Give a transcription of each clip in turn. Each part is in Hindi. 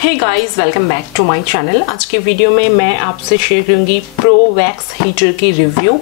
Hey guys welcome back to my channel आज की वीडियो में मैं आपसे शेयर करूँगी प्रो वैक्स हीटर की रिव्यू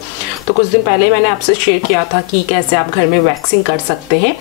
तो कुछ दिन पहले मैंने आपसे शेयर किया था कि कैसे आप घर में वैक्सिंग कर सकते हैं।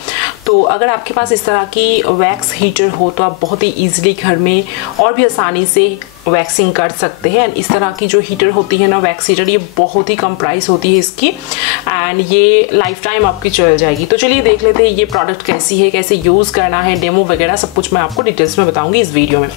तो अगर आपके पास इस तरह की वैक्स हीटर हो तो आप बहुत ही ईजिली घर में और भी आसानी से वैक्सिंग कर सकते हैं। एंड इस तरह की जो हीटर होती है ना वैक्स हीटर ये बहुत ही कम प्राइस होती है इसकी। एंड ये लाइफ टाइम आपकी चल जाएगी। तो चलिए देख लेते हैं ये प्रोडक्ट कैसी है कैसे यूज़ करना है डेमो वगैरह सब कुछ मैं आपको डिटेल्स में बताऊँगी इस वीडियो में।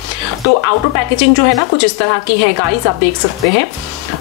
तो आउटर पैकेजिंग जो है ना कुछ इस तरह की है गाइस आप देख सकते हैं।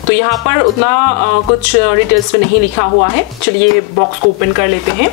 तो यहाँ पर उतना आ, कुछ डिटेल्स में नहीं लिखा हुआ है। चलिए बॉक्स को ओपन कर लेते हैं।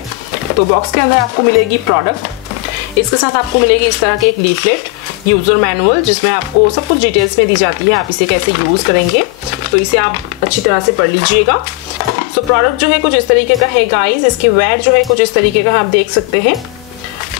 तो बॉक्स के अंदर आपको मिलेगी प्रोडक्ट इसके साथ आपको मिलेगी इस तरह की एक लीफलेट यूज़र मैनुअल जिसमें आपको सब कुछ डिटेल्स में दी जाती है आप इसे कैसे यूज़ करेंगे तो इसे आप अच्छी तरह से पढ़ लीजिएगा। सो so, प्रोडक्ट जो है कुछ इस तरीके का है गाइस इसकी वेयर जो है कुछ इस तरीके का आप देख सकते हैं।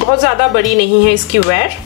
बहुत ज़्यादा बड़ी नहीं है इसकी वेयर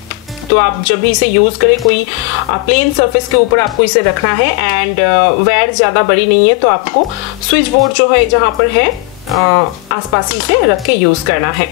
तो आप जब भी इसे यूज़ करें कोई प्लेन सरफेस के ऊपर आपको इसे रखना है एंड वेयर ज़्यादा बड़ी नहीं है तो आपको स्विच बोर्ड जो है जहाँ पर है आसपास ही इसे रख के यूज़ करना है।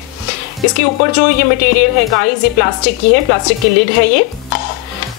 इसके ऊपर जो ये मटेरियल है गाइस ये प्लास्टिक की है प्लास्टिक की लिड है ये।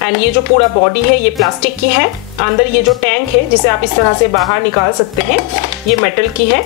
एंड ये जो पूरा बॉडी है, ये प्लास्टिक की है। अंदर ये जो टैंक है, जिसे आप इस तरह से बाहर निकाल सकते हैं, ये मेटल की है।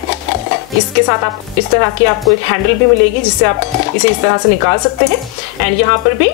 इसके साथ आप, इस तरह की आपको एक हैंडल भी मिलेगी, जिससे आप इसे इस तरह से निकाल सकते हैं। एंड यहाँ पर भी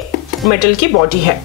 मेटल की बॉडी है।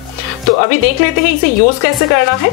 तो अभी देख लेते हैं इसे यूज़ कैसे करना है।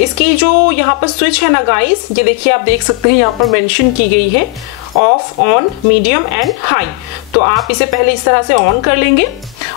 इसकी जो यहाँ पर स्विच है ना गाइस ये देखिए, आप देख सकते हैं, यहाँ पर मेंशन की गई है। Off on medium and high तो आप इसे पहले इस तरह से ऑन कर लेंगे।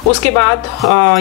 उसके बाद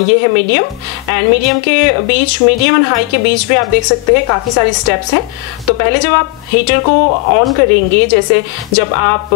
ये है मीडियम एंड मीडियम के बीच मीडियम एंड हाई के बीच भी आप देख सकते हैं, काफ़ी सारी स्टेप्स हैं। तो पहले जब आप हीटर को ऑन करेंगे, जैसे जब आप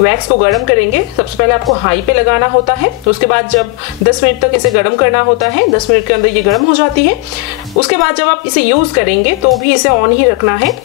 वैक्स को गर्म करेंगे, सबसे पहले आपको हाई पे लगाना होता है। तो उसके बाद जब 10 मिनट तक इसे गर्म करना होता है 10 मिनट के अंदर ये गर्म हो जाती है। उसके बाद जब आप इसे यूज़ करेंगे तो भी इसे ऑन ही रखना है।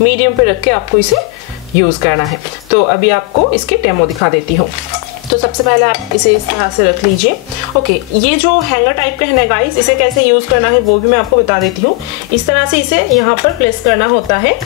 मीडियम पे रख के आपको इसे यूज़ करना है। तो अभी आपको इसके टेमो दिखा देती हूँ। तो सबसे पहले आप इसे इस तरह से रख लीजिए। ओके ये जो हैंगर टाइप का है गाइस इसे कैसे यूज़ करना है वो भी मैं आपको बता देती हूँ। इस तरह से इसे यहाँ पर प्लेस करना होता है।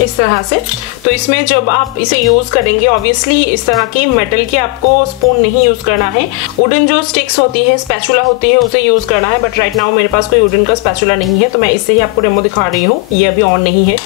इस तरह से। तो इसमें जब आप इसे यूज़ करेंगे ऑब्वियसली इस तरह की मेटल की आपको स्पून नहीं यूज़ करना है। वुडन जो स्टिक्स होती है स्पैचुला होती है, उसे यूज़ करना है बट राइट नाउ मेरे पास कोई वुडन का स्पैचुला नहीं है तो मैं इससे ही आपको डेमो दिखा रही हूँ। ये अभी ऑन नहीं है।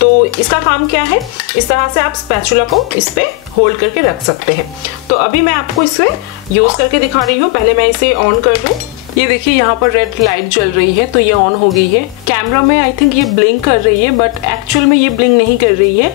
तो इसका काम क्या है? इस तरह से आप स्पैचुला को इस पर होल्ड करके रख सकते हैं। तो अभी मैं आपको इसे यूज़ करके दिखा रही हूँ। पहले मैं इसे ऑन कर दूँ। ये देखिए यहाँ पर रेड लाइट जल रही है तो ये ऑन हो गई है। कैमरा में आई थिंक ये ब्लिंक कर रही है बट एक्चुअल में ये ब्लिंक नहीं कर रही है।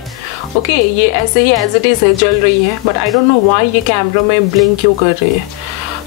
ओके okay, ये ऐसे ही एज इट इज़ है जल रही है but I don't know why ये कैमरा में ब्लिंक क्यों कर रही है।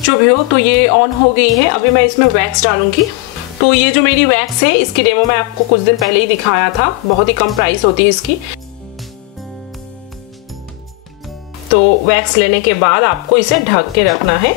जो भी हो तो ये ऑन हो गई है। अभी मैं इसमें वैक्स डालूँगी। तो ये जो मेरी वैक्स है इसकी डेमो मैं आपको कुछ दिन पहले ही दिखाया था। बहुत ही कम प्राइस होती है इसकी। तो वैक्स लेने के बाद आपको इसे ढक के रखना है।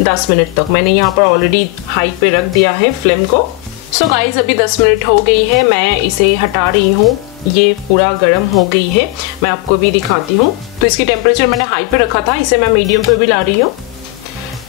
10 मिनट तक। मैंने यहाँ पर ऑलरेडी हाई पे रख दिया है फ्लेम को। सो so गाइज़ अभी 10 मिनट हो गई है। मैं इसे हटा रही हूँ। ये पूरा गर्म हो गई है। मैं आपको भी दिखाती हूँ। तो इसकी टेम्परेचर मैंने हाई पे रखा था। इसे मैं मीडियम पे भी ला रही हूँ।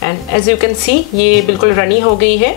And as you can see ये बिल्कुल रनी हो गई है।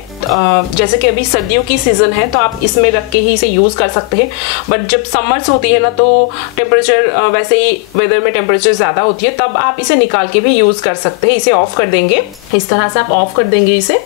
जैसे कि अभी सर्दियों की सीज़न है तो आप इसमें रख के ही इसे यूज़ कर सकते हैं। बट जब समर्स होती है ना तो टेम्परेचर वैसे ही वेदर में टेम्परेचर ज़्यादा होती है, तब आप इसे निकाल के भी यूज़ कर सकते हैं। इसे ऑफ़ कर देंगे। इस तरह से आप ऑफ़ कर देंगे इसे।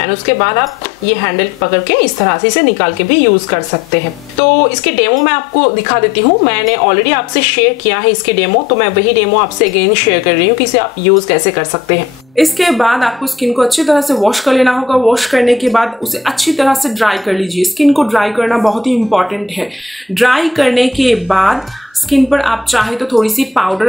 एंड उसके बाद आप ये हैंडल पकड़ के इस तरह से इसे निकाल के भी यूज़ कर सकते हैं। तो इसके डेमो मैं आपको दिखा देती हूँ। मैंने ऑलरेडी आपसे शेयर किया है इसके डेमो तो मैं वही डेमो आपसे अगेन शेयर कर रही हूँ कि इसे आप यूज़ कैसे कर सकते हैं। इसके बाद आपको स्किन को अच्छी तरह से वॉश कर लेना होगा। वॉश करने के बाद उसे अच्छी तरह से ड्राई कर लीजिए। स्किन को ड्राई करना बहुत ही इंपॉर्टेंट है। ड्राई करने के बाद स्किन पर आप चाहे तो थोड़ी सी पाउडर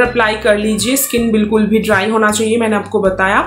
अप्लाई कर लीजिए। स्किन बिल्कुल भी ड्राई होना चाहिए, मैंने आपको बताया।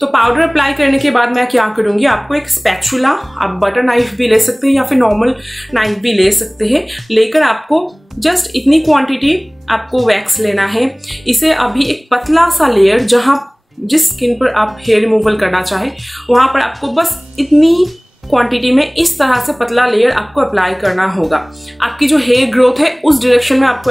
तो पाउडर अप्लाई करने के बाद मैं क्या करूँगी, आपको एक स्पैचुला आप बटर नाइफ भी ले सकते हैं या फिर नॉर्मल नाइफ भी ले सकते हैं। लेकर आपको जस्ट इतनी क्वांटिटी आपको वैक्स लेना है। इसे अभी एक पतला सा लेयर जहाँ जिस स्किन पर आप हेयर रिमूवल करना चाहें, वहाँ पर आपको बस इतनी क्वांटिटी में इस तरह से पतला लेयर आपको अप्लाई करना होगा। आपकी जो हेयर ग्रोथ है, उस डायरेक्शन में आपको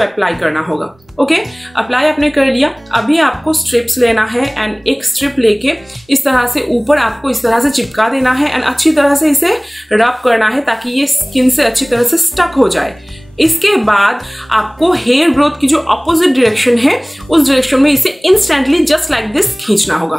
अप्लाई करना होगा। ओके अप्लाई आपने कर लिया। अभी आपको स्ट्रिप्स लेना है एंड एक स्ट्रिप लेके इस तरह से ऊपर आपको इस तरह से चिपका देना है एंड अच्छी तरह से इसे रब करना है ताकि ये स्किन से अच्छी तरह से स्टक हो जाए। इसके बाद आपको हेयर ग्रोथ की जो अपोजिट डायरेक्शन है, उस डायरेक्शन में इसे इंस्टेंटली जस्ट लाइक दिस खींचना होगा।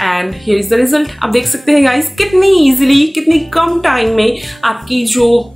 And here is the result आप देख सकते हैं गाइज़ कितनी ईजिली कितनी कम टाइम में आपकी जो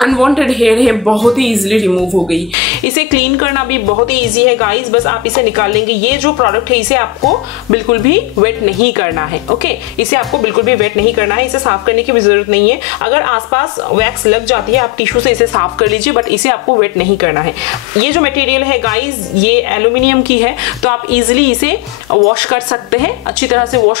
अनवॉन्टेड हेयर है, बहुत ही ईजिली रिमूव हो गई। इसे क्लीन करना भी बहुत ही ईजी है गाइस बस आप इसे निकाल लेंगे। ये जो प्रोडक्ट है, इसे आपको बिल्कुल भी वेट नहीं करना है ओके इसे आपको बिल्कुल भी वेट नहीं करना है। इसे साफ़ करने की भी ज़रूरत नहीं है। अगर आसपास वैक्स लग जाती है, आप टिश्यू से इसे साफ़ कर लीजिए बट इसे आपको वेट नहीं करना है। ये जो मटेरियल है गाइज़ ये एल्यूमिनियम की है तो आप इजिली इसे वॉश कर सकते हैं। अच्छी तरह से वॉश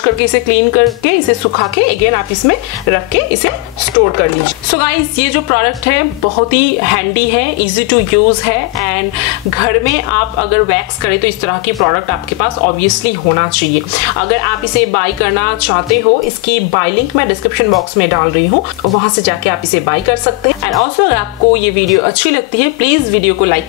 करके इसे क्लीन करके, इसे सुखा के अगेन आप इसमें रख के इसे स्टोर कर लीजिए। सो गाइज़ ये जो प्रोडक्ट है, बहुत ही हैंडी है इजी टू यूज़ एंड घर में आप अगर वैक्स करें तो इस तरह की प्रोडक्ट आपके पास ऑब्वियसली होना चाहिए। अगर आप इसे बाय करना चाहते हो, इसकी बाय लिंक मैं डिस्क्रिप्शन बॉक्स में डाल रही हूँ। वहाँ से जाके आप इसे बाय कर सकते हैं। एंड ऑल्सो अगर आपको ये वीडियो अच्छी लगती है प्लीज़ वीडियो को लाइक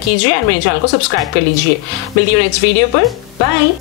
कीजिए एंड मेरे चैनल को सब्सक्राइब कर लीजिए। मिलती हूँ नेक्स्ट वीडियो पर। बाय